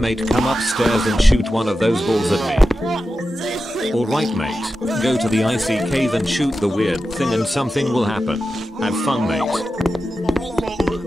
Mate come upstairs and shoot one of those balls at me. Alright mate, go to the icy cave and shoot the weird thing and something will happen. Have fun mate.